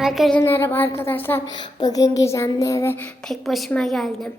Herkese merhaba arkadaşlar. Bugün gizemli eve tek başıma geldim.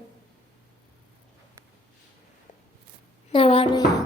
Ne var ne yok.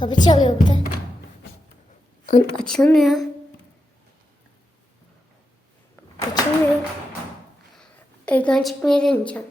Kapı çalıyor bir de. Lan Açılmıyor. Açılmıyor. Evden çıkmaya deneyeceğim.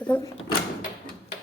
Bakın.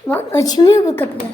Lan açılmıyor bu kapı.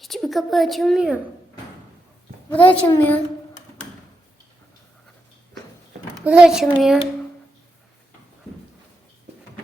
Hiçbir kapı açılmıyor. Bu da açılmıyor. Bu da açılmıyor.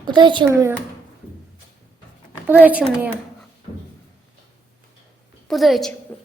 Bu da açılmıyor. Bu da açılmıyor. Bu da açılmıyor.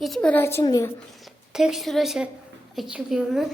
Hiçbiri açılmıyor. Tek şurası açılıyor mu?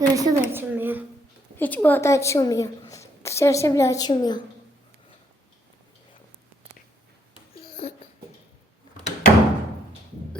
Burası da açılmıyor. Hiç bu oda açılmıyor. Dışarısı bile açılmıyor.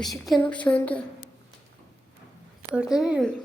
Işık yanıp söndü. Gördünüz mü?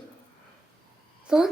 Lan.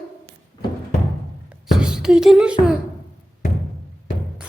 Sesi duydunuz mu?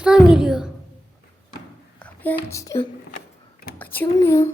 Buradan geliyor. Kapıyı aç diyorum. Açılmıyor.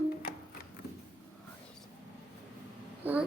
Lan.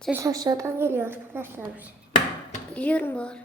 Ses aşağıdan geliyor arkadaşlar. bu. Biliyorum var.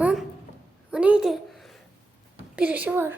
Lan. O neydi? Birisi var.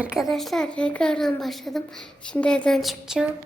Arkadaşlar tekrardan başladım. Şimdi evden çıkacağım.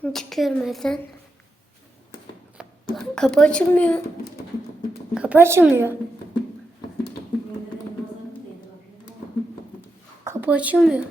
Şimdi çıkıyorum evden. Lan Kapı açılmıyor. Kapı açılmıyor. Kapı açılmıyor.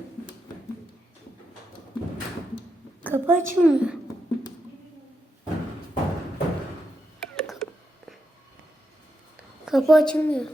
Kapı açılmıyor. Ka- Kapı açılmıyor.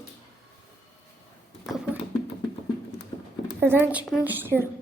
Neden çıkmak istiyorum?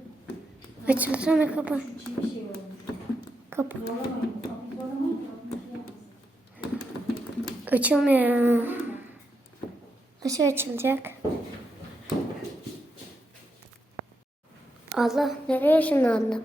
Açılsana kapı. Kapı. Açılmıyor. Nasıl açılacak? Allah nereye ışınlandım?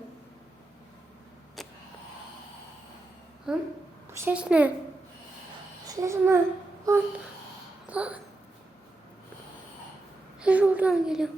Lan bu ses ne? Ses ne? Lan lan. Ses oradan geliyor.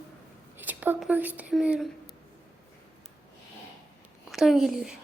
Bakmak istemiyorum. Buradan geliyor.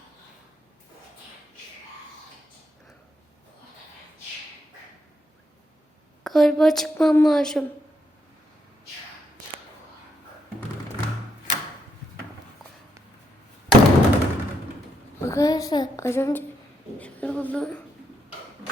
Galiba çıkmam lazım. Arkadaşlar az önce şöyle oldu.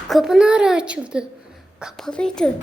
Kapı ne ara açıldı? Kapalıydı.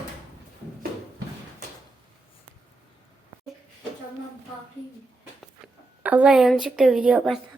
Allah yanlışlıkla video başlattım.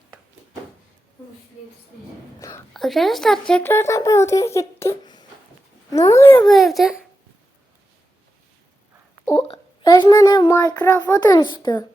Arkadaşlar tekrardan bir odaya gitti. Ne oluyor bu evde? O resmen ev Minecraft'a dönüştü.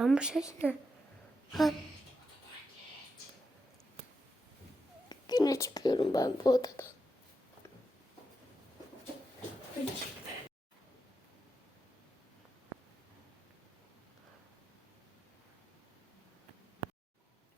Lan bu ses ne? Lan. Yine çıkıyorum ben bu odadan.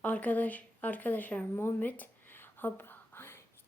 Arkadaş arkadaşlar Muhammed hap-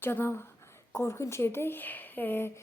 canavar korkunç evde e,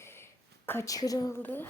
kaçırıldı.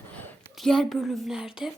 Diğer bölümlerde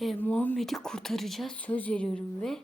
e, Muhammed'i kurtaracağız söz veriyorum ve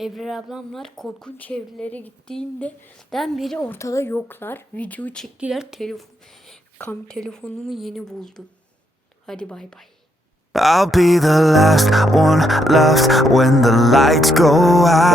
Ebrar ablamlar korkunç evlere gittiğinde den beri ortada yoklar. Videoyu çektiler. Telefon kam telefonumu yeni buldum. Hadi bay bay. I'll be the last one left when the lights go out.